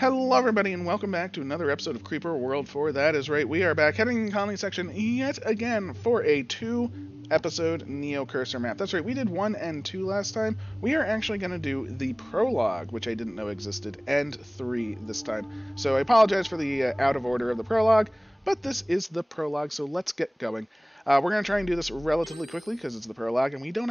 Hello, everybody, and welcome back to another episode of Creeper World 4. That is right, we are back heading in the colony section yet again for a two episode Neo Cursor map. That's right, we did one and two last time. We are actually going to do the prologue, which I didn't know existed, and three this time. So I apologize for the uh, out of order of the prologue, but this is the prologue, so let's get going. Uh, we're going to try and do this relatively quickly because it's the prologue, and we don't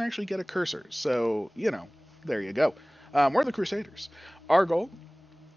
actually get a cursor. So, you know, there you go. Um, we're the Crusaders. Our goal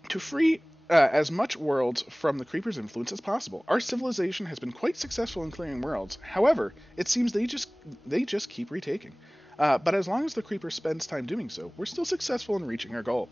to free uh, as much worlds from the Creeper's influence as possible. Our civilization has been quite successful in clearing worlds. However, it seems they just they just keep retaking. Uh, but as long as the Creeper spends time doing so, we're still successful in reaching our goal.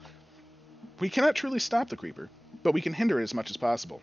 We cannot truly stop the Creeper, but we can hinder it as much as possible.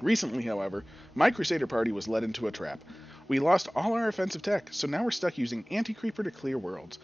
Recently, however, my Crusader party was led into a trap. We lost all our offensive tech, so now we're stuck using Anti-Creeper to clear worlds.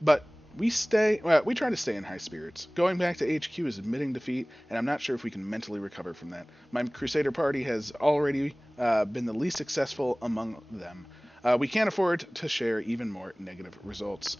But we stay well, we try to stay in high spirits. Going back to HQ is admitting defeat, and I'm not sure if we can mentally recover from that. My Crusader party has already uh, been the least successful among them. Uh, we can't afford to share even more negative results.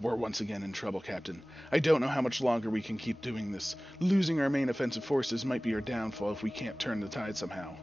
We're once again in trouble, Captain. I don't know how much longer we can keep doing this. Losing our main offensive forces might be our downfall if we can't turn the tide somehow.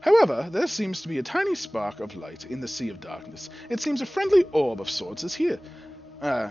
However, there seems to be a tiny spark of light in the sea of darkness. It seems a friendly orb of sorts is here. Uh,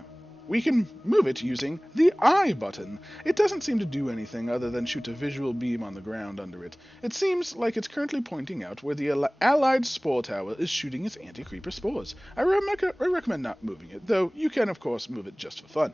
we can move it using the I button. It doesn't seem to do anything other than shoot a visual beam on the ground under it. It seems like it's currently pointing out where the Allied Spore Tower is shooting its anti-creeper spores. I, I, recommend not moving it, though you can of course move it just for fun.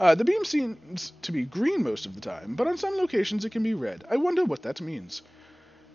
Uh, the beam seems to be green most of the time, but on some locations it can be red. I wonder what that means.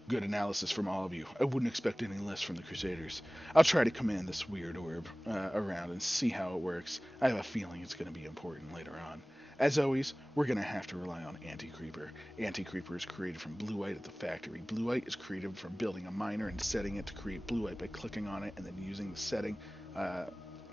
Good analysis from all of you. I wouldn't expect any less from the Crusaders. I'll try to command this weird orb uh, around and see how it works. I have a feeling it's going to be important later on. As always, we're going to have to rely on Anti-Creeper. Anti-Creeper is created from bluite at the factory. Bluite is created from building a miner and setting it to create bluite by clicking on it and then using the setting, uh,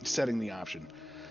setting the option.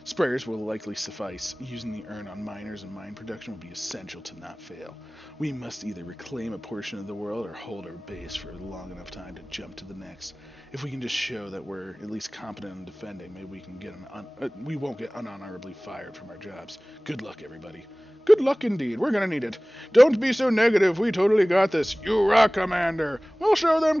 Sprayers will likely suffice. Using the urn on miners and mine production will be essential to not fail. We must either reclaim a portion of the world or hold our base for a long enough time to jump to the next. If we can just show that we're at least competent in defending, maybe we can get un- uh, we won't get unhonorably fired from our jobs. Good luck, everybody. Good luck indeed. We're gonna need it. Don't be so negative. We totally got this. You rock, Commander. We'll show them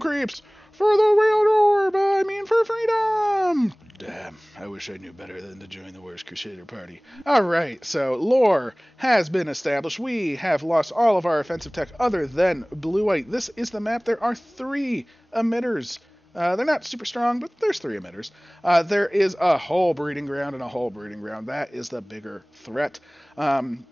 creeps. For the wheel orb, I mean for freedom! Damn, I wish I knew better than to join the worst Crusader party. Alright, so lore has been established. We have lost all of our offensive tech other than Bluite. This is the map. There are three emitters. Uh, they're not super strong, but there's three emitters. Uh, there is a whole breeding ground and a whole breeding ground. That is the bigger threat. Um,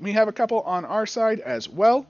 we have a couple on our side as well.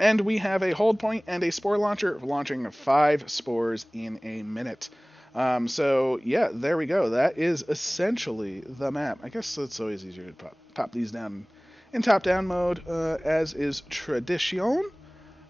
And we have a hold point and a spore launcher launching five spores in a minute. Um, so yeah, there we go. That is essentially the map. I guess it's always easier to pop, pop these down in top-down mode, uh, as is tradition.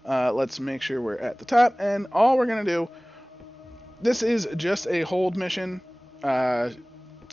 Uh, let's make sure we're at the top, and all we're gonna do. This is just a hold mission. Uh,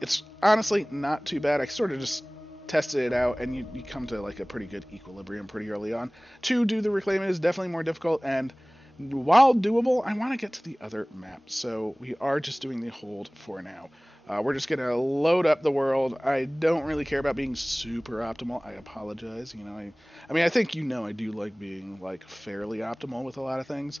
it's honestly not too bad. I sort of just tested it out, and you, you come to like a pretty good equilibrium pretty early on. To do the reclaiming is definitely more difficult, and while doable, I want to get to the other map. So we are just doing the hold for now. Uh, we're just gonna load up the world. I don't really care about being super optimal. I apologize. You know, I, I mean, I think you know I do like being like fairly optimal with a lot of things.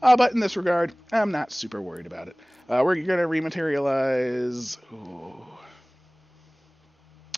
Uh, but in this regard, I'm not super worried about it. Uh, we're gonna rematerialize. Ooh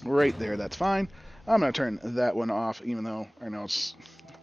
right there. That's fine. I'm going to turn that one off, even though I know it's,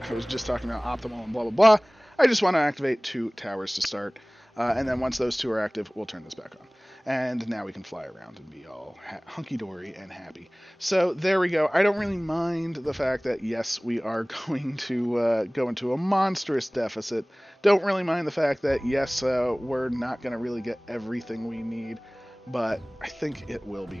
I was just talking about optimal and blah, blah, blah. I just want to activate two towers to start. Uh, and then once those two are active, we'll turn this back on. And now we can fly around and be all hunky-dory and happy. So there we go. I don't really mind the fact that, yes, we are going to uh, go into a monstrous deficit. Don't really mind the fact that, yes, uh, we're not going to really get everything we need but I think it will be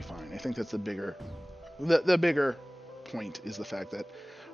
fine. I think that's the bigger, the the bigger point is the fact that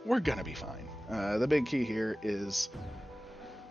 we're gonna be fine. Uh, the big key here is,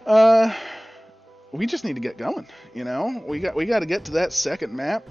uh, we just need to get going. You know, we got we got to get to that second map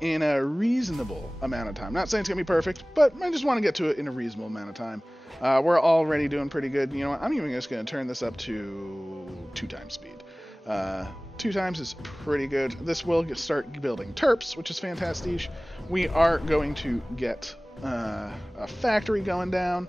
in a reasonable amount of time. Not saying it's gonna be perfect, but I just want to get to it in a reasonable amount of time. Uh, we're already doing pretty good. You know, I'm even just gonna turn this up to two times speed. Uh, two times is pretty good. This will get, start building terps, which is fantastic. We are going to get uh, a factory going down,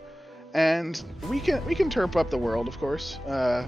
and we can we can terp up the world, of course. Uh,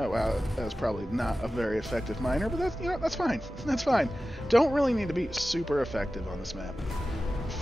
oh wow, that was probably not a very effective miner, but that's you know that's fine. That's fine. Don't really need to be super effective on this map,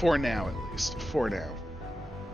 for now at least. For now.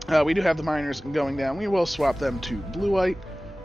Uh, we do have the miners going down. We will swap them to bluite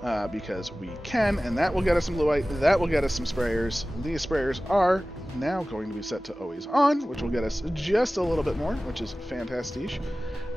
uh, because we can, and that will get us some bluite. That will get us some sprayers. These sprayers are now going to be set to always on, which will get us just a little bit more, which is fantastic.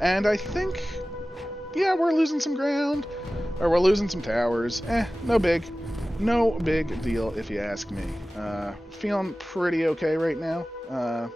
And I think, yeah, we're losing some ground, or we're losing some towers. Eh, no big. No big deal, if you ask me. Uh, feeling pretty okay right now. Uh,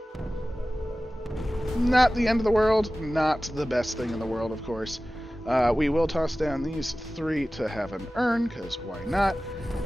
not the end of the world, not the best thing in the world, of course. Uh, we will toss down these three to have an urn, because why not?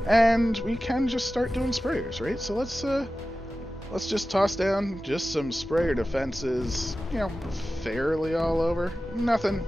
And we can just start doing sprayers, right? So let's uh, let's just toss down just some sprayer defenses, you know, fairly all over. Nothing,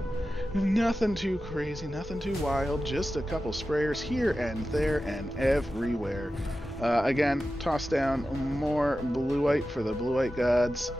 nothing too crazy, nothing too wild, just a couple sprayers here and there and everywhere. Uh, again, toss down more bluite for the bluite gods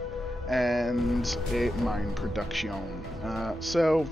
and a mine production. Uh, so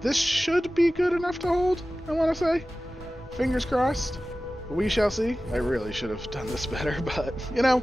this should be good enough to hold, I want to say. Fingers crossed. We shall see. I really should have done this better, but, you know,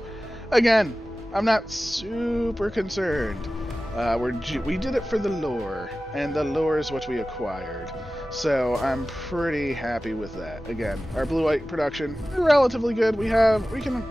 again, I'm not super concerned. Uh, we did it for the lore, and the lore is what we acquired. So I'm pretty happy with that. Again, our bluite production relatively good. We have we can,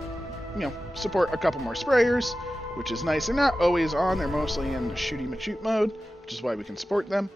you know, support a couple more sprayers which is nice. They're not always on, they're mostly in shooty McShoot mode, which is why we can support them.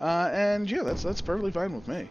Uh, and yeah, that's that's perfectly fine with me.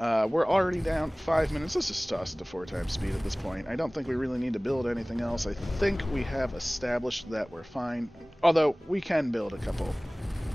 Uh, we're already down five minutes. Let's just toss to four times speed at this point. I don't think we really need to build anything else. I think we have established that we're fine. Although we can build a couple,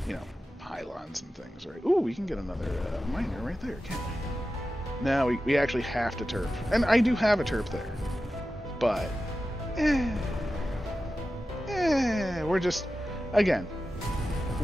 you know, pylons and things, right? Ooh, we can get another uh, miner right there, can't we? Now we, we actually have to terp. And I do have a terp there. But, eh, eh, we're just, again,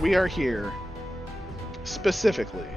we are here specifically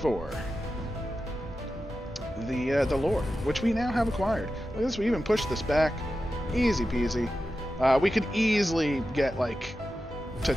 for the uh, the lore, which we now have acquired. Look at this, we even pushed this back, easy peasy. Uh, we could easily get like to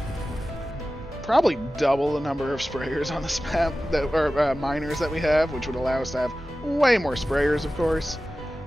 probably double the number of sprayers on this map that or uh, miners that we have, which would allow us to have way more sprayers, of course.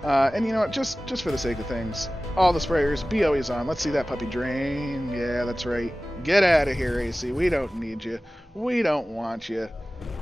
Uh, and you know what, just just for the sake of things, all the sprayers, be always on. Let's see that puppy drain. Yeah, that's right. Get out of here, AC. We don't need you. We don't want you.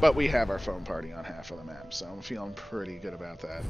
But we have our foam party on half of the map, so I'm feeling pretty good about that.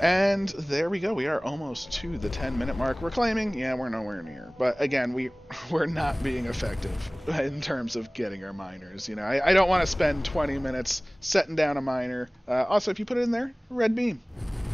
And there we go. We are almost to the 10 minute mark. We're claiming, yeah, we're nowhere near. But again, we we're not being effective in terms of getting our miners. You know, I, I don't want to spend 20 minutes setting down a miner. Uh, also, if you put it in there, red beam,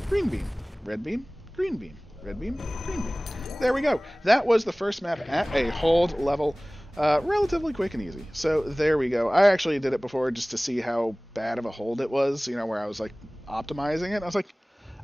green beam, red beam, green beam. Red beam, green beam. There we go. That was the first map at a hold level. Uh, relatively quick and easy. So there we go. I actually did it before just to see how bad of a hold it was, you know, where I was like optimizing it. I was like,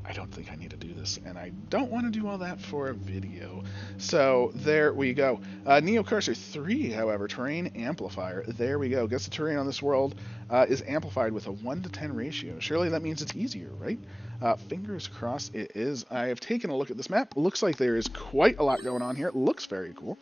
I don't think I need to do this, and I don't want to do all that for a video. So there we go. Uh, Neo Cursor 3, however, terrain amplifier. There we go. Guess the terrain on this world uh, is amplified with a 1 to 10 ratio. Surely that means it's easier, right? Uh, fingers crossed it is. I have taken a look at this map. Looks like there is quite a lot going on here. It looks very cool.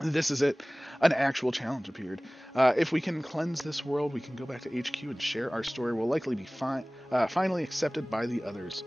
This is it. An actual challenge appeared. Uh, if we can cleanse this world, we can go back to HQ and share our story. We'll likely be fi uh, finally accepted by the others.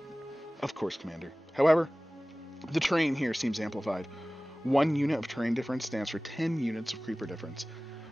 Of course, Commander. However, the terrain here seems amplified. One unit of terrain difference stands for 10 units of creeper difference.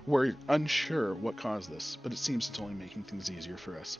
We're unsure what caused this, but it seems it's only making things easier for us.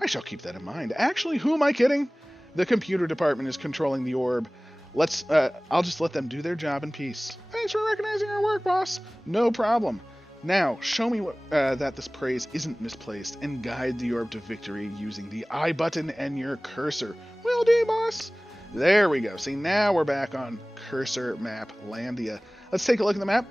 I shall keep that in mind. Actually, who am I kidding? The computer department is controlling the orb. Let's, uh, I'll just let them do their job in peace. Thanks for recognizing our work, boss. No problem. Now, show me what, uh, that this praise isn't misplaced and guide the orb to victory using the I button and your cursor. Will do, boss. There we go. See, now we're back on cursor map Landia. Let's take a look at the map.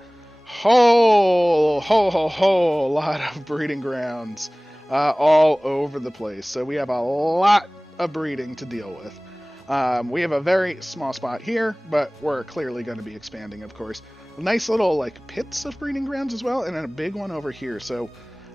Whole, whole, whole, whole lot of breeding grounds uh, all over the place. So we have a lot of breeding to deal with. Um, we have a very small spot here, but we're clearly going to be expanding, of course. Nice little like pits of breeding grounds as well, and then a big one over here. So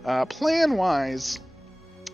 uh, plan-wise,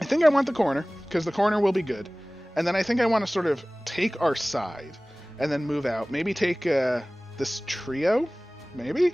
I think I want the corner because the corner will be good, and then I think I want to sort of take our side and then move out. Maybe take uh, this trio, maybe.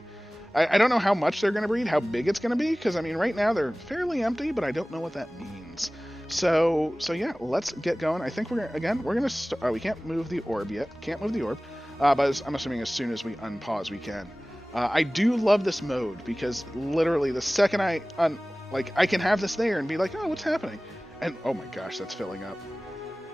I, I don't know how much they're going to breed, how big it's going to be, because I mean, right now they're fairly empty, but I don't know what that means. So, so yeah, let's get going. I think we're gonna, again, we're gonna. St- uh, we can't move the orb yet. Can't move the orb, uh, but I'm assuming as soon as we unpause, we can. Uh, I do love this mode because literally the second I un, like, I can have this there and be like, oh, what's happening? And oh my gosh, that's filling up.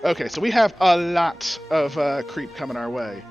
Okay, so we have a lot of uh, creep coming our way,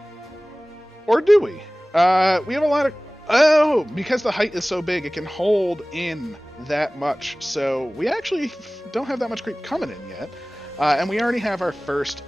or do we? Uh, we have a lot of Oh, because the height is so big, it can hold in that much. So we actually don't have that much creep coming in yet. Uh, and we already have our first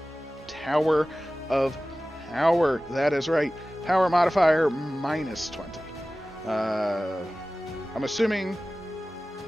Tower of Power. That is right. Power modifier minus 20. Uh, I'm assuming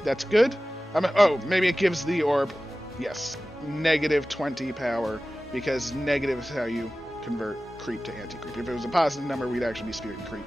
that's good. I'm, oh, maybe it gives the orb, yes, negative 20 power, because negative is how you convert creep to anti-creep. If it was a positive number, we'd actually be spewing creep.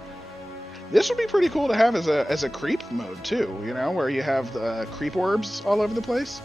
This would be pretty cool to have as a as a creep mode too. You know, where you have the creep orbs all over the place.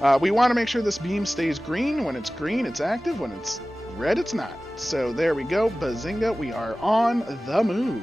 Uh, we want to make sure this beam stays green. When it's green, it's active. When it's red, it's not. So there we go. Bazinga, we are on the move.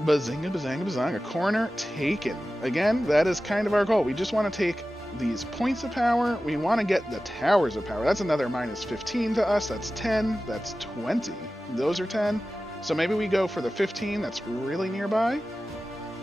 Bazinga, bazanga, bazanga. Corner taken. Again, that is kind of our goal. We just want to take these points of power. We want to get the towers of power. That's another minus 15 to us. That's 10. That's 20. Those are 10. So maybe we go for the 15 that's really nearby,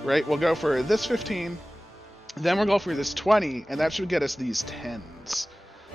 right? We'll go for this 15, then we'll go for this 20, and that should get us these 10s.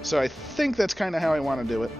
So I think that's kind of how I want to do it.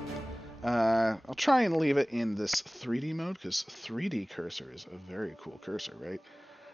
Uh, I'll try and leave it in this 3D mode, because 3D cursor is a very cool cursor, right?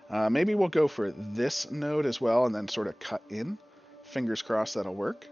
Uh, maybe we'll go for this node as well, and then sort of cut in. Fingers crossed that'll work.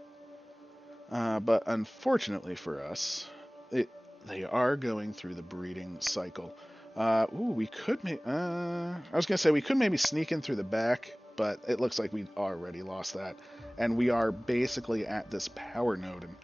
Uh, but unfortunately for us, it they are going through the breeding cycle. Uh, ooh, we could uh, I was gonna say we could maybe sneak in through the back, but it looks like we already lost that, and we are basically at this power node, and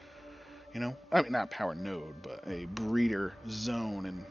you know, I mean not power node, but a breeder zone, and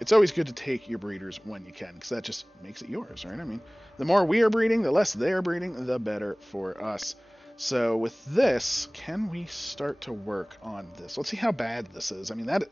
it's always good to take your breeders when you can, because that just makes it yours, right? I mean, the more we are breeding, the less they are breeding, the better for us. So with this, can we start to work on this? Let's see how bad this is. I mean, that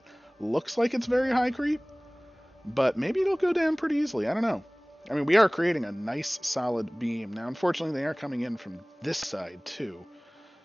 looks like it's very high creep, but maybe it'll go down pretty easily. I don't know. I mean, we are creating a nice solid beam. Now, unfortunately, they are coming in from this side, too.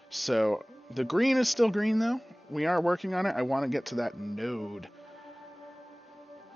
So, the green is still green, though. We are working on it. I want to get to that node.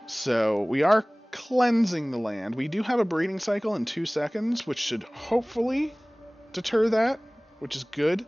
So, we are cleansing the land. We do have a breeding cycle in two seconds, which should hopefully deter that, which is good.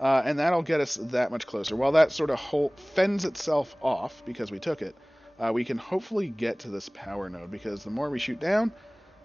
Uh, and that'll get us that much closer. While that sort of fends itself off because we took it, uh, we can hopefully get to this power node because the more we shoot down,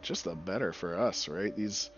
just the better for us, right? These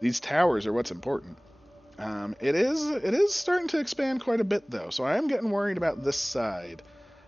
these towers are what's important. Um, it is it is starting to expand quite a bit though, so I am getting worried about this side.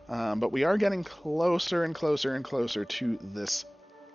Um, but we are getting closer and closer and closer to this.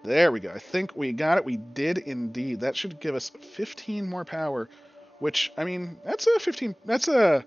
There we go. I think we got it. We did indeed. That should give us 15 more power which I mean, that's a 15. That's a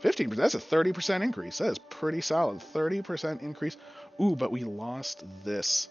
15. That's a 30% increase. That is pretty solid. 30% increase. Ooh, but we lost this.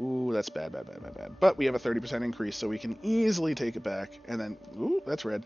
Ooh, that's bad, bad, bad, bad, bad. But we have a 30% increase, so we can easily take it back. And then, ooh, that's red.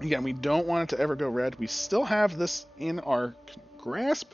Again, we don't want it to ever go red. We still have this in our grasp,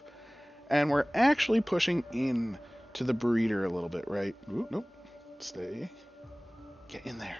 and we're actually pushing in to the breeder a little bit, right? Ooh, nope. Stay. Get in there.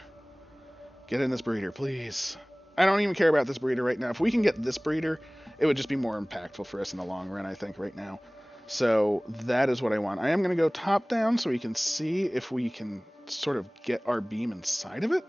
Get in this breeder, please. I don't even care about this breeder right now. If we can get this breeder, it would just be more impactful for us in the long run, I think, right now. So that is what I want. I am going to go top down so we can see if we can sort of get our beam inside of it.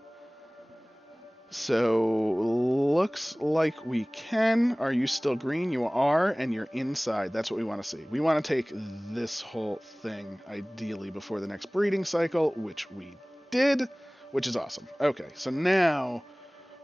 So looks like we can. Are you still green? You are, and you're inside. That's what we want to see. We want to take this whole thing, ideally, before the next breeding cycle, which we did which is awesome. Okay, so now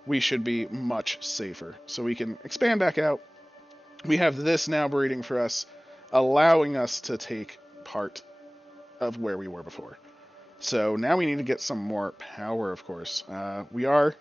we should be much safer. So we can expand back out. We have this now breeding for us, allowing us to take part of where we were before. So now we need to get some more power, of course. Uh, we are,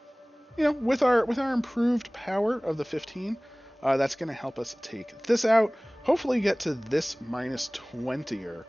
you know, with our with our improved power of the 15, uh, that's going to help us take this out. Hopefully get to this minus 20er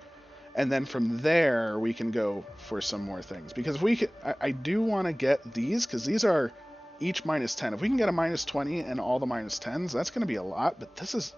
and then from there we can go for some more things because if we can, I, I do want to get these because these are each minus 10 if we can get a minus 20 and all the minus 10s that's going to be a lot but this is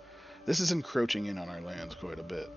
this is encroaching in on our lands quite a bit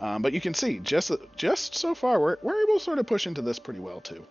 Um, but you can see just just so far we're we're able to sort of push into this pretty well too.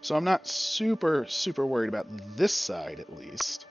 So I'm not super super worried about this side at least.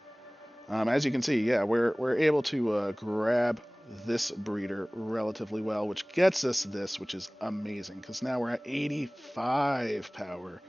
Um, as you can see, yeah, we're we're able to uh, grab this breeder relatively well, which gets us this, which is amazing because now we're at 85 power.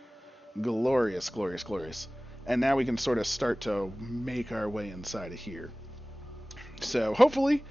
Glorious, glorious, glorious. And now we can sort of start to make our way inside of here. So hopefully,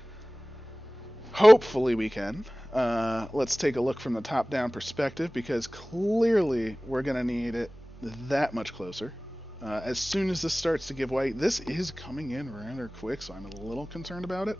hopefully we can. Uh, let's take a look from the top-down perspective because clearly we're going to need it that much closer. Uh, as soon as this starts to give way, this is coming in rather quick, so I'm a little concerned about it.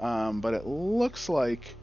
Um, but it looks like...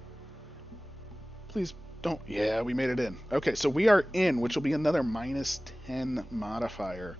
Please don't... Yeah, we made it in. Okay, so we are in, which will be another minus 10 modifier.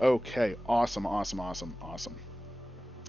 Okay, awesome, awesome, awesome, awesome.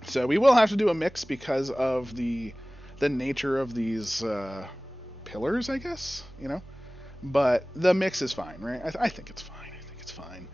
So we will have to do a mix because of the the nature of these uh, pillars, I guess, you know. But the mix is fine, right? I, th- I think it's fine. I think it's fine.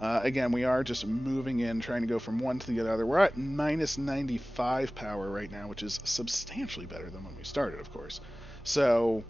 Uh, again, we are just moving in, trying to go from one to the other. We're at minus 95 power right now, which is substantially better than when we started, of course. So,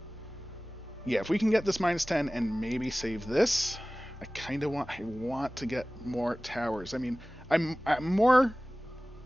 yeah, if we can get this minus 10 and maybe save this, I kind of want I want to get more towers. I mean, I'm I'm more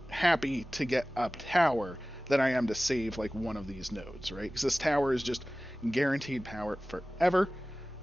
happy to get a tower than I am to save like one of these nodes, right? Because this tower is just guaranteed power forever.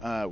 Uh,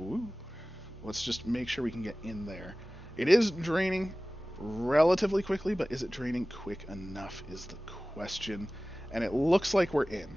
let's just make sure we can get in there. It is draining relatively quickly, but is it draining quick enough is the question. And it looks like we're in.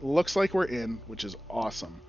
Looks like we're in, which is awesome.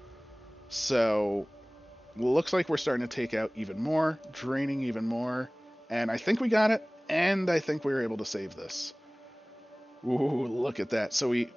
So, looks like we're starting to take out even more, draining even more. And I think we got it, and I think we were able to save this. Ooh, look at that. So we...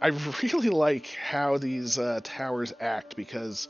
I really like how these uh, towers act because,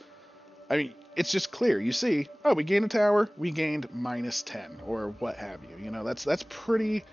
I mean, it's just clear. You see, oh, we gained a tower, we gained minus 10, or what have you. You know, that's that's pretty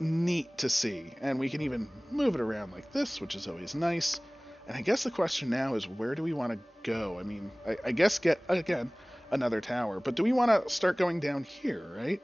neat to see. And we can even move it around like this, which is always nice. And I guess the question now is, where do we want to go? I mean, I, I guess get, again, another tower. But do we want to start going down here, right?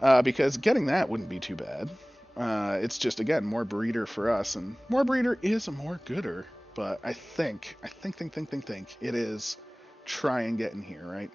Uh, because getting that wouldn't be too bad. Uh, it's just, again, more breeder for us, and more breeder is a more gooder. But I think, I think, think, think, think, think, it is try and get in here, right?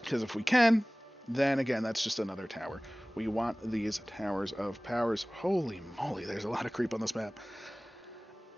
Because if we can, then again, that's just another tower. We want these towers of powers. Holy moly, there's a lot of creep on this map.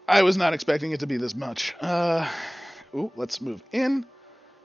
I was not expecting it to be this much. Uh, ooh, let's move in.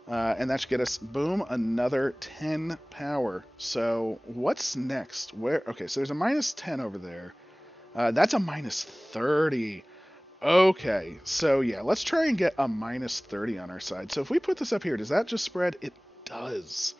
Uh, and that should get us, boom, another 10 power. So what's next? Where? Okay, so there's a minus 10 over there. Uh, that's a minus 30. Okay, so yeah, let's try and get a minus 30 on our side. So if we put this up here, does that just spread? It does.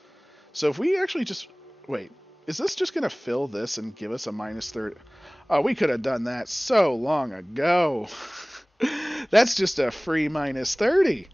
So if we actually just, wait, is this just going to fill this and give us a minus 30? Oh, we could have done that so long ago. That's just a free minus 30.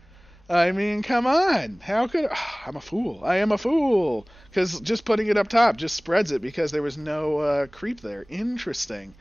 I mean, come on. How could oh, I'm a fool? I am a fool because just putting it up top just spreads it because there was no uh, creep there. Interesting.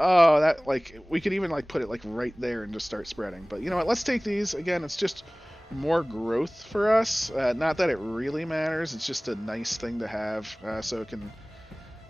Oh, that like we could even like put it like right there and just start spreading. But you know what? Let's take these again. It's just more growth for us. Uh, not that it really matters. It's just a nice thing to have, uh, so it can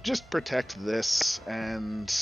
just protect this and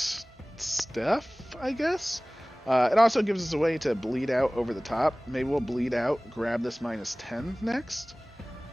stuff, I guess. Uh, it also gives us a way to bleed out over the top. Maybe we'll bleed out, grab this minus 10 next.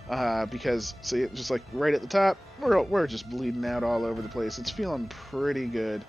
Uh, because, see, just like right at the top, we're, we're just bleeding out all over the place. It's feeling pretty good.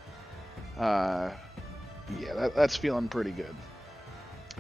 Uh, yeah, that, that's feeling pretty good.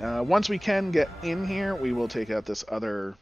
Uh, once we can get in here, we will take out this other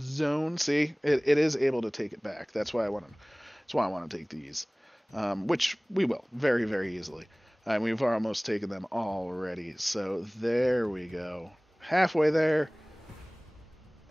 zone. See, it, it is able to take it back. That's why I want to. That's why I want to take these, um, which we will very, very easily. And we've almost taken them already. So there we go. Halfway there.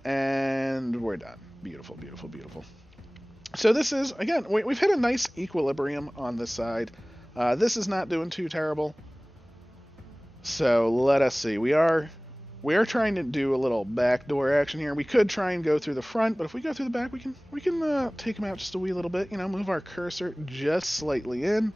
And we're done. Beautiful, beautiful, beautiful. So this is, again, we, have hit a nice equilibrium on this side. Uh, this is not doing too terrible. So let us see. We are we are trying to do a little backdoor action here. We could try and go through the front, but if we go through the back, we can we can uh, take them out just a wee little bit. You know, move our cursor just slightly in,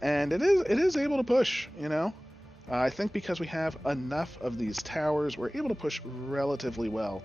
and it is it is able to push. You know, uh, I think because we have enough of these towers, we're able to push relatively well.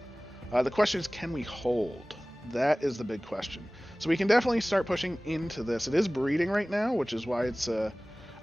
Uh, the question is, can we hold? That is the big question. So we can definitely start pushing into this. It is breeding right now, which is why it's uh,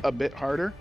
a bit harder.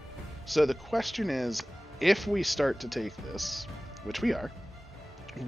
So the question is, if we start to take this, which we are,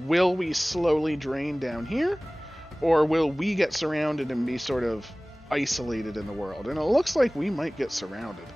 will we slowly drain down here, or will we get surrounded and be sort of isolated in the world? And it looks like we might get surrounded.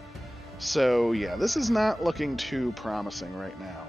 So yeah, this is not looking too promising right now.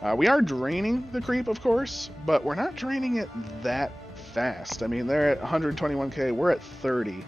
Uh, we are draining the creep, of course, but we're not draining it that fast. I mean, they're at 121k, we're at 30,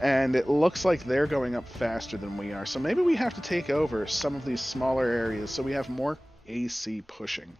and it looks like they're going up faster than we are. So maybe we have to take over some of these smaller areas so we have more AC pushing.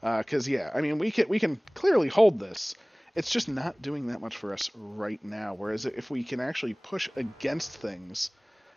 Because uh, yeah, I mean, we can we can clearly hold this. It's just not doing that much for us right now. Whereas if we can actually push against things,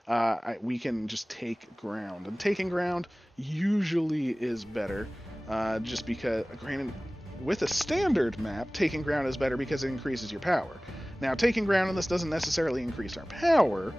uh, I, we can just take ground. And taking ground usually is better, uh, just because, granted, with a standard map, taking ground is better because it increases your power. Now, taking ground in this doesn't necessarily increase our power,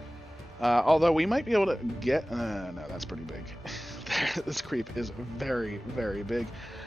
uh, although we might be able to get... Uh, no, that's pretty big. this creep is very, very big.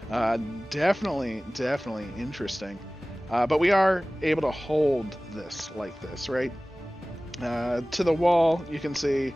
Uh, definitely, definitely interesting. Uh, but we are able to hold this like this, right? Uh, to the wall, you can see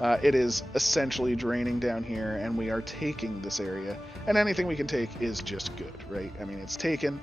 uh, it is essentially draining down here, and we are taking this area. And anything we can take is just good, right? I mean, it's taken,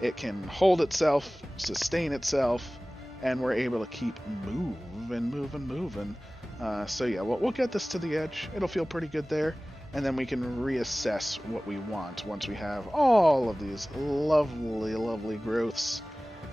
it can hold itself, sustain itself, and we're able to keep moving, moving, moving. Uh, so yeah, we'll, we'll get this to the edge. It'll feel pretty good there. And then we can reassess what we want once we have all of these lovely, lovely growths.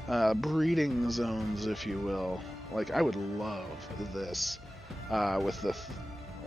Uh, breeding zones, if you will, like, I would love this uh, with the th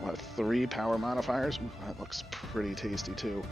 what, three power modifiers. Ooh, that looks pretty tasty, too.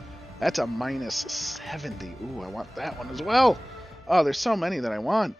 That's a minus 70. Ooh, I want that one as well. Oh, there's so many that I want.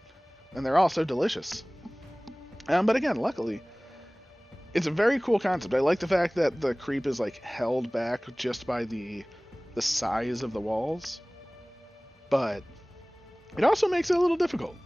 And they're all so delicious. Um, but again, luckily, it's a very cool concept. I like the fact that the creep is like held back just by the the size of the walls. But it also makes it a little difficult.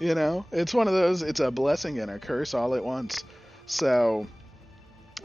you know, it's one of those, it's a blessing and a curse all at once. So,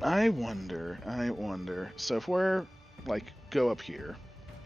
I wonder, I wonder. So, if we're, like, go up here,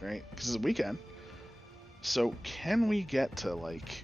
right? Because it's a weekend. So, can we get to, like,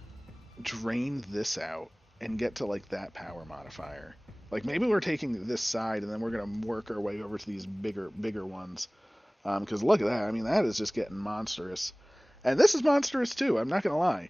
drain this out and get to, like, that power modifier? Like, maybe we're taking this side and then we're going to work our way over to these bigger, bigger ones. Because um, look at that. I mean, that is just getting monstrous. And this is monstrous, too. I'm not going to lie.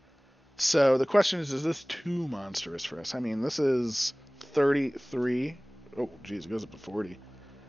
So the question is, is this too monstrous for us? I mean, this is 33. Oh, geez, it goes up to 40.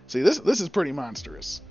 See, this this is pretty monstrous.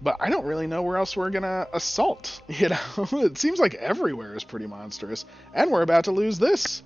But I don't really know where else we're gonna assault. You know, it seems like everywhere is pretty monstrous, and we're about to lose this.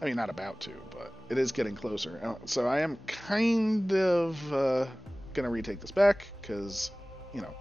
I mean, not about to, but it is getting closer. Uh, so I am kind of uh, gonna retake this back because, you know,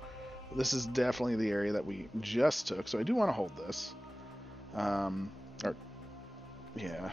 this is definitely the area that we just took. So I do want to hold this. Um, or, yeah.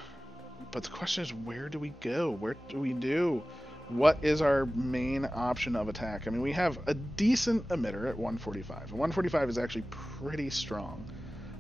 But the question is, where do we go? Where do we do? What is our main option of attack? I mean, we have a decent emitter at 145. And 145 is actually pretty strong.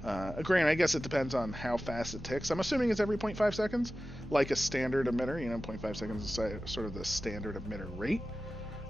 Uh, granted, I guess it depends on how fast it ticks. I'm assuming it's every 0.5 seconds, like a standard emitter. You know, 0.5 seconds is sort of the standard emitter rate.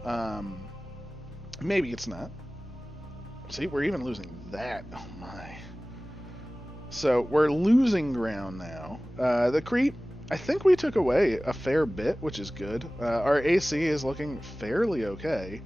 Um, maybe it's not. See, we're even losing that. Oh my. So we're losing ground now. Uh, the creep, I think we took away a fair bit, which is good. Uh, our AC is looking fairly okay.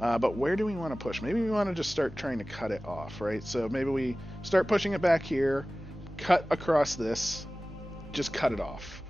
Uh, but where do we want to push? Maybe we want to just start trying to cut it off, right? So maybe we start pushing it back here, cut across this, just cut it off.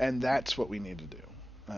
And that's what we need to do.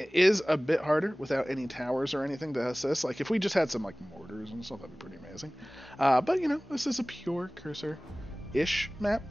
It is a bit harder without any towers or anything to assist. Like, if we just had some, like, mortars and stuff, that'd be pretty amazing. Uh, but, you know, this is a pure cursor-ish map.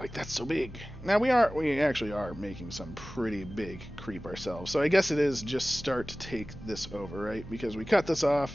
Like, that's so big. Now, we are, we actually are making some pretty big creep ourselves. So I guess it is just start to take this over, right? Because we cut this off.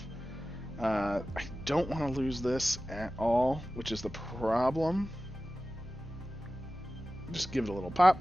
Uh, I don't want to lose this at all, which is the problem. Just give it a little pop.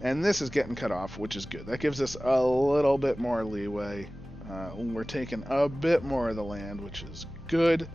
And this is getting cut off, which is good. That gives us a little bit more leeway. Uh, we're taking a bit more of the land, which is good.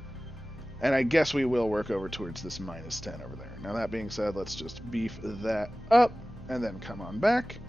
And I guess we will work over towards this minus 10 over there. Now that being said, let's just beef that up and then come on back.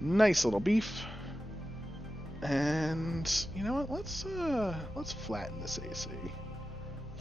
Nice little beef. And you know what? Let's uh let's flatten this AC.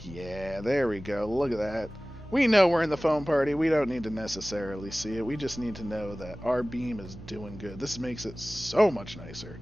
Yeah, there we go. Look at that. We know we're in the foam party. We don't need to necessarily see it. We just need to know that our beam is doing good. This makes it so much nicer.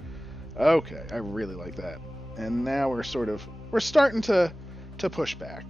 Okay, I really like that. And now we're sort of we're starting to to push back.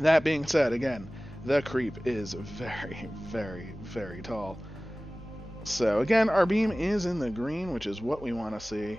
That being said, again, the creep is very, very, very tall. So again, our beam is in the green, which is what we want to see.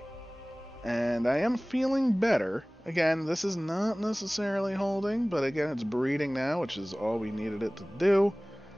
And I am feeling better. Again, this is not necessarily holding, but again, it's breeding now, which is all we needed it to do.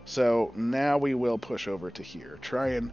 So now we will push over to here. Try and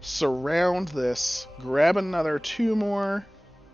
surround this, grab another two more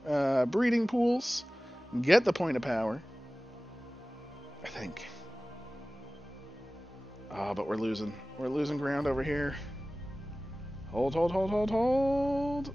uh, breeding pools, get the point of power. I think. Ah, oh, but we're losing. We're losing ground over here. Hold, hold, hold, hold, hold.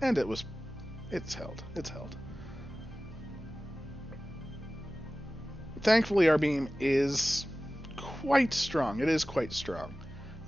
And it was it's held. It's held. Thankfully, our beam is quite strong. It is quite strong.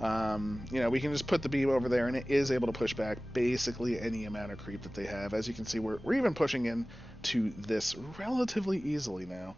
Um, you know, we can just put the beam over there, and it is able to push back basically any amount of creep that they have. As you can see, we're, we're even pushing in to this relatively easily now.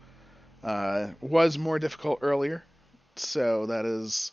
Uh, was more difficult earlier, so that is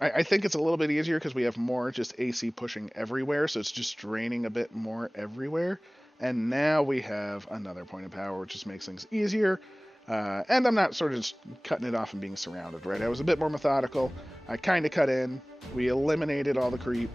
I, I think it's a little bit easier because we have more just AC pushing everywhere, so it's just draining a bit more everywhere. And now we have another point of power, which just makes things easier. Uh, and I'm not sort of just cutting it off and being surrounded, right? I was a bit more methodical. I kind of cut in. We eliminated all the creep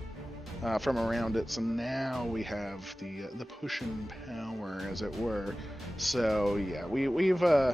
uh, from around it, so now we have the uh, the pushing power, as it were. So yeah, we we've uh,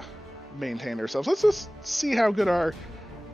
maintained ourselves. Let's just see how good our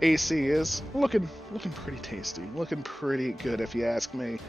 AC is looking looking pretty tasty, looking pretty good if you ask me.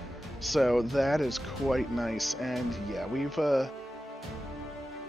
So that is quite nice, and yeah, we've uh,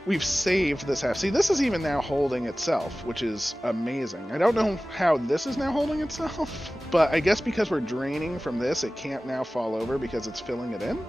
we've saved this half. See, this is even now holding itself, which is amazing. I don't know how this is now holding itself, but I guess because we're draining from this, it can't now fall over because it's filling it in.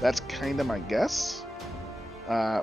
That's kind of my guess. Uh,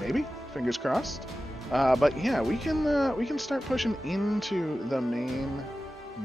maybe. Fingers crossed. Uh, but yeah, we can uh, we can start pushing into the main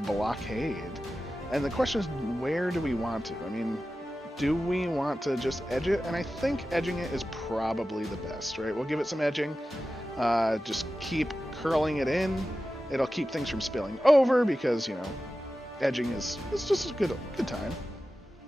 blockade. And the question is, where do we want to? I mean, do we want to just edge it? And I think edging it is probably the best, right? We'll give it some edging. Uh, just keep curling it in. It'll keep things from spilling over because, you know, edging is it's just a good good time.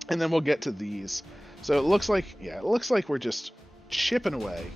And then we'll get to these. So it looks like, yeah, it looks like we're just chipping away.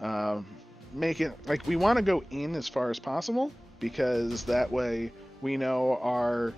Um, make it like we want to go in as far as possible because that way we know our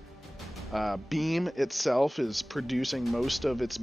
uh, beam itself is producing most of its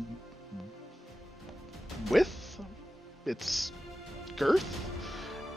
width, its girth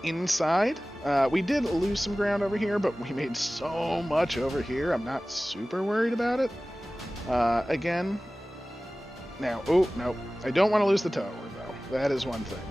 inside. Uh, we did lose some ground over here, but we made so much over here. I'm not super worried about it. Uh, again, now, oh, no, I don't want to lose the tower, though. That is one thing.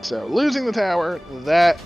So losing the tower, that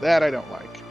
that I don't like.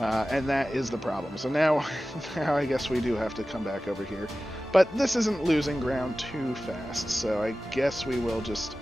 Uh, and that is the problem. So now, now I guess we do have to come back over here. But this isn't losing ground too fast, so I guess we will just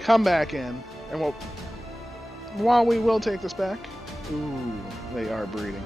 come back in, and we'll, while we will take this back, ooh, they are breeding.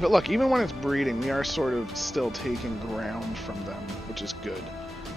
But look, even when it's breeding, we are sort of still taking ground from them, which is good.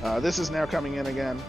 Uh, this is now coming in again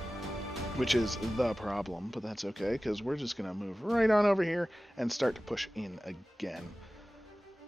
which is the problem, but that's okay, because we're just going to move right on over here and start to push in again.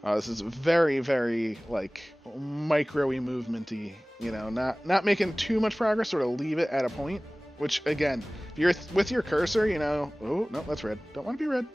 Uh, this is very, very, like, micro-y movementy, you know, not, not making too much progress, sort of leave it at a point, which, again, if you're with your cursor, you know, oh, no, that's red, don't want to be red,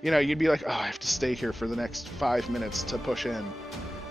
you know, you'd be like, oh, I have to stay here for the next five minutes to push in.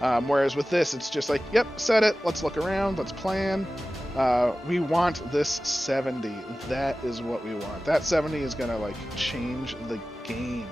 Um, whereas with this, it's just like, yep, set it, let's look around, let's plan, uh, we want this 70. That is what we want. That 70 is going to like change the game.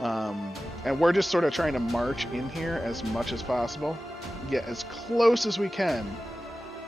Um, and we're just sort of trying to march in here as much as possible, get as close as we can.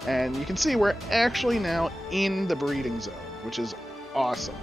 And you can see we're actually now in the breeding zone, which is awesome.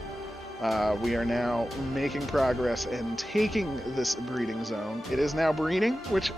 Uh, we are now making progress and taking this breeding zone. It is now breeding, which,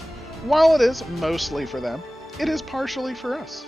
while it is mostly for them, it is partially for us.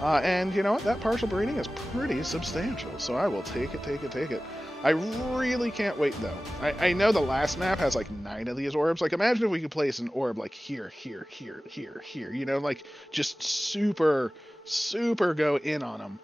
Uh, and you know what? That partial breeding is pretty substantial, so I will take it, take it, take it. I really can't wait, though. I, I know the last map has like nine of these orbs. Like, imagine if we could place an orb like here, here, here, here, here. You know, like just super, super go in on them.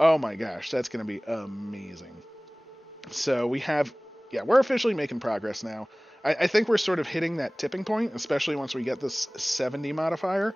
Oh my gosh, that's going to be amazing. So we have yeah, we're officially making progress now. I, I, think we're sort of hitting that tipping point, especially once we get this 70 modifier,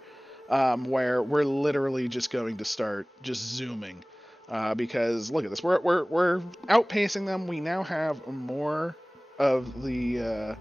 um, where we're literally just going to start just zooming. Uh, because look at this, we're, we're, we're outpacing them. We now have more of the uh,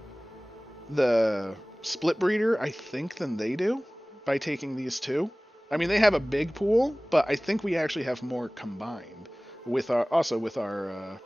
the split breeder, I think, than they do by taking these two. I mean, they have a big pool, but I think we actually have more combined with our also with our uh,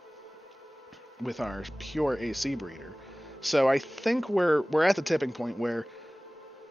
with our pure AC breeder. So I think we're we're at the tipping point where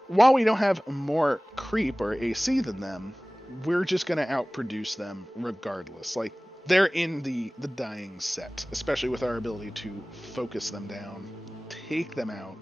while we don't have more creep or AC than them, we're just gonna outproduce them regardless. Like they're in the the dying set, especially with our ability to focus them down, take them out,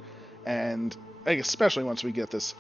and especially once we get this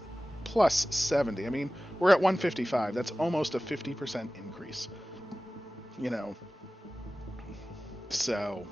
plus 70. I mean, we're at 155. That's almost a 50% increase. You know. So,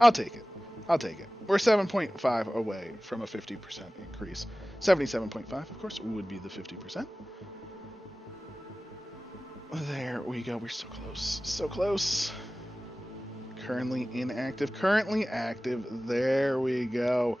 I'll take it. I'll take it. We're 7.5 away from a 50% increase. 77.5, of course, would be the 50%. There we go. We're so close. So close. Currently inactive. Currently active. There we go.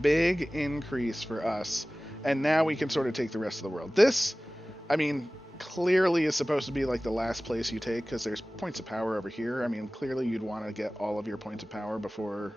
Big increase for us. And now we can sort of take the rest of the world. This, I mean, clearly is supposed to be like the last place you take because there's points of power over here. I mean, clearly you'd want to get all of your points of power before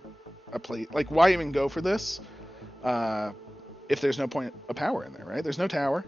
a plate. Like, why even go for this uh, if there's no point of power in there, right? There's no tower.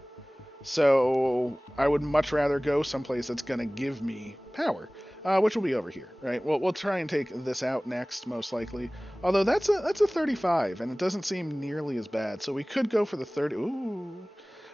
So I would much rather go someplace that's going to give me power, uh, which will be over here, right? Well, we'll try and take this out next, most likely. Although that's a that's a 35, and it doesn't seem nearly as bad. So we could go for the 30. Ooh,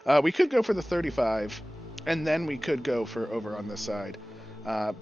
uh, we could go for the 35 and then we could go for over on this side. Uh,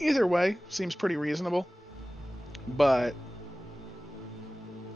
either way, seems pretty reasonable, but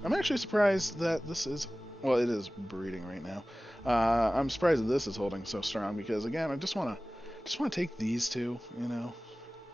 I'm actually surprised that this is, well, it is breeding right now. Uh, I'm surprised that this is holding so strong because, again, I just want to just want to take these two, you know.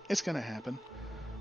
It's going to happen.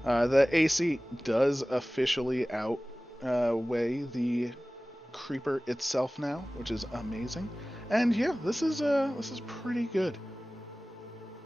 Uh, the AC does officially outweigh the creeper itself now, which is amazing. And yeah, this is uh this is pretty good.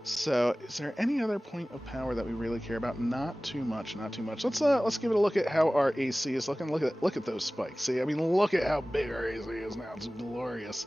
So, is there any other point of power that we really care about? Not too much, not too much. Let's uh, let's give it a look at how our AC is looking. Look at look at those spikes. See, I mean, look at how big our AC is now. It's glorious.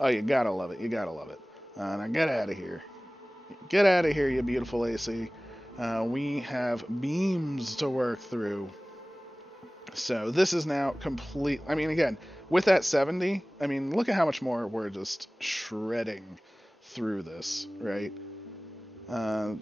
Oh, you gotta love it. You gotta love it. Uh, now get out of here. Get out of here, you beautiful AC. Uh, we have beams to work through. So this is now complete. I mean, again, with that 70, I mean, look at how much more we're just shredding through this, right? Uh,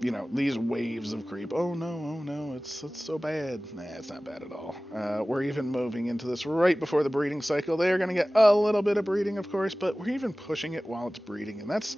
you know, these waves of creep. Oh no, oh no, it's it's so bad. Nah, it's not bad at all. Uh, we're even moving into this right before the breeding cycle. They are going to get a little bit of breeding, of course, but we're even pushing it while it's breeding, and that's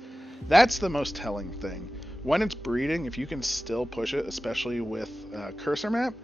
that's the most telling thing. When it's breeding, if you can still push it, especially with uh, cursor map,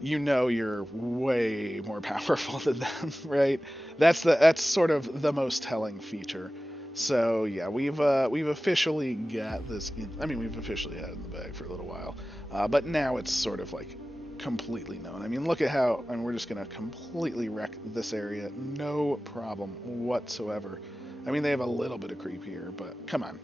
you know you're way more powerful than them, right? That's the that's sort of the most telling feature. So yeah, we've uh, we've officially got this. In, I mean, we've officially had it in the bag for a little while, uh, but now it's sort of like completely known. I mean, look at how, and we're just gonna completely wreck this area, no problem whatsoever. I mean, they have a little bit of creep here, but come on,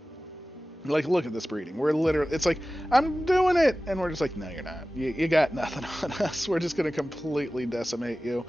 like, look at this breeding. We're literally, it's like, I'm doing it. And we're just like, no, you're not. You, you got nothing on us. We're just going to completely decimate you.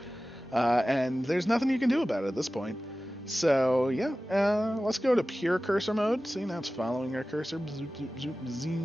Uh, and there's nothing you can do about it at this point. So, yeah, uh, let's go to pure cursor mode. See, now it's following our cursor. Zoop, zoop, zoop,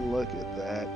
Look at that.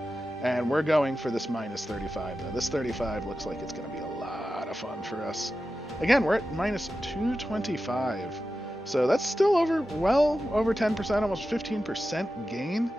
And we're going for this minus 35, though. This 35 looks like it's going to be a lot of fun for us. Again, we're at minus 225. So that's still over, well over 10%, almost 15% gain.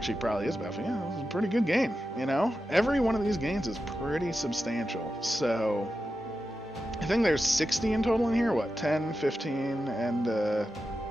She probably is about, yeah, it's a pretty good gain, you know? Every one of these gains is pretty substantial. So I think there's 60 in total in here. What, 10, 15, and uh,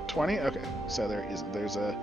20? Okay, so there is there's a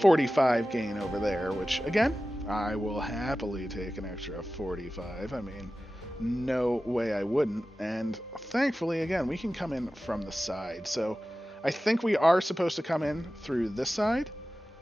45 gain over there, which again, I will happily take an extra 45. I mean, no way I wouldn't. And thankfully, again, we can come in from the side. So I think we are supposed to come in through this side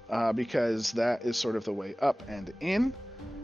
uh, because that is sort of the way up and in.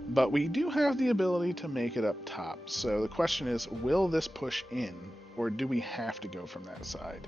But we do have the ability to make it up top. So the question is, will this push in or do we have to go from that side?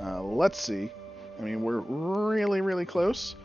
Uh, let's see. I mean, we're really, really close.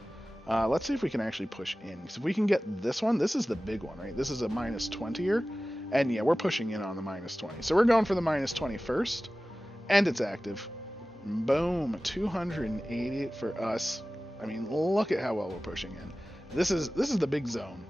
Uh, let's see if we can actually push in. Because if we can get this one, this is the big one, right? This is a minus 20er. And yeah, we're pushing in on the minus 20. So we're going for the minus 20 first. And it's active. Boom. 280 for us. I mean, look at how well we're pushing in. This is this is the big zone.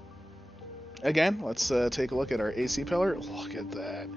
Again, let's uh, take a look at our AC pillar. Look at that.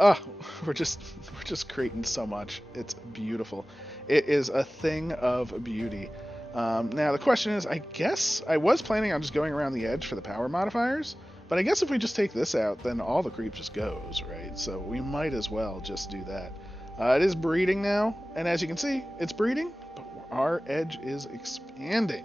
Oh, we're just we're just creating so much. It's beautiful. It is a thing of beauty. Um, now the question is, I guess I was planning on just going around the edge for the power modifiers, but I guess if we just take this out, then all the creep just goes, right? So we might as well just do that. Uh, it is breeding now, and as you can see, it's breeding, but our edge is expanding.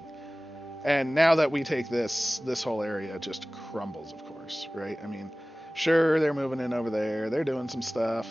And now that we take this, this whole area just crumbles, of course, right? I mean, sure, they're moving in over there, they're doing some stuff,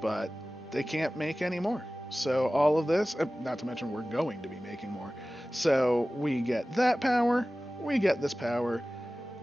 but they can't make any more. So all of this, uh, not to mention we're going to be making more. So we get that power, we get this power,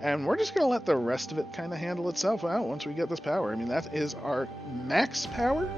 and we're just going to let the rest of it kind of handle itself out once we get this power. I mean, that is our max power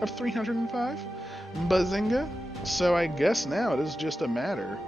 of 305. Bazinga. So I guess now it is just a matter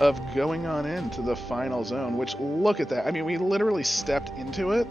of going on into the final zone, which look at that. I mean, we literally stepped into it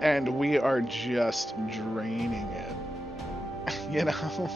and we are just draining it. you know?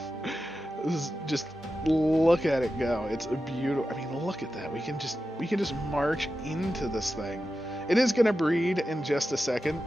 just look at it go. It's a beautiful I mean, look at that. We can just we can just march into this thing. It is going to breed in just a second.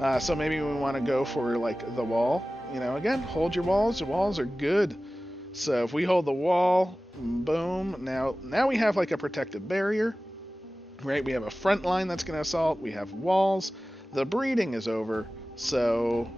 Uh, so maybe we want to go for like the wall. You know, again, hold your walls. Your walls are good. So if we hold the wall, boom. Now, now we have like a protective barrier, right? We have a front line that's going to assault. We have walls. The breeding is over, so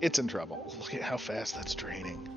it's in trouble. Look at how fast that's draining.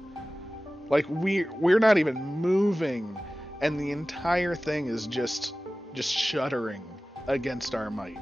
Like we we're not even moving, and the entire thing is just just shuddering against our might.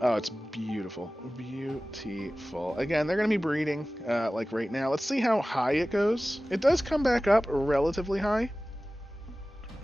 Oh, it's beautiful. Beautiful. Again, they're going to be breeding, uh, like right now. Let's see how high it goes. It does come back up relatively high.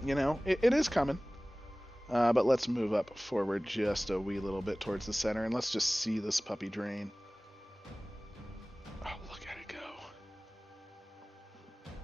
You know, it, it is coming. Uh, but let's move up forward just a wee little bit towards the center, and let's just see this puppy drain. Oh, look at it go.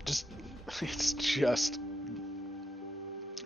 Just, it's just,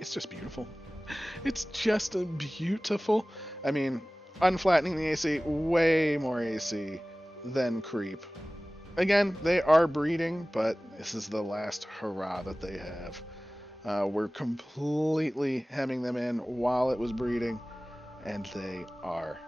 it's just beautiful. It's just a beautiful. I mean, unflattening the AC, way more AC than creep. Again, they are breeding, but this is the last hurrah that they have. Uh, we're completely hemming them in while it was breeding, and they are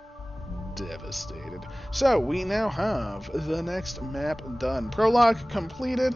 devastated. So we now have the next map done. Prologue completed,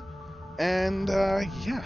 and uh, yeah,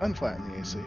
unflatten the AC.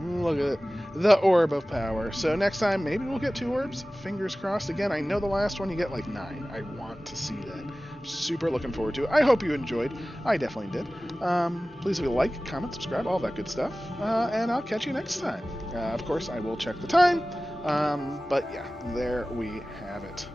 Look at it the Orb of Power. So next time, maybe we'll get two orbs. Fingers crossed. Again, I know the last one you get like nine. I want to see that. Super looking forward to it. I hope you enjoyed. I definitely did. Um, please leave a like, comment, subscribe, all that good stuff. Uh, and I'll catch you next time. Uh, of course, I will check the time. Um, but yeah, there we have it.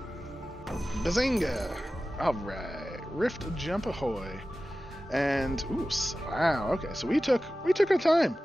Bazinga! Alright. Rift Jump Ahoy. And, ooh, wow, okay, so we took, we took our time.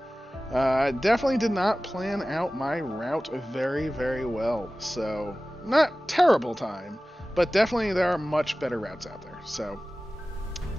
Uh, definitely did not plan out my route very, very well. So, not terrible time, but definitely there are much better routes out there. So,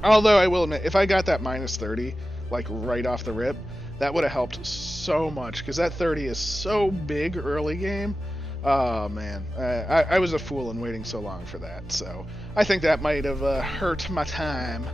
although I will admit, if I got that minus 30, like right off the rip, that would have helped so much because that 30 is so big early game. Oh man, I, I, was a fool in waiting so long for that. So I think that might have uh, hurt my time.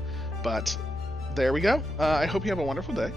But there we go. Uh, I hope you have a wonderful day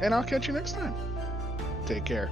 and I'll catch you next time. Take care.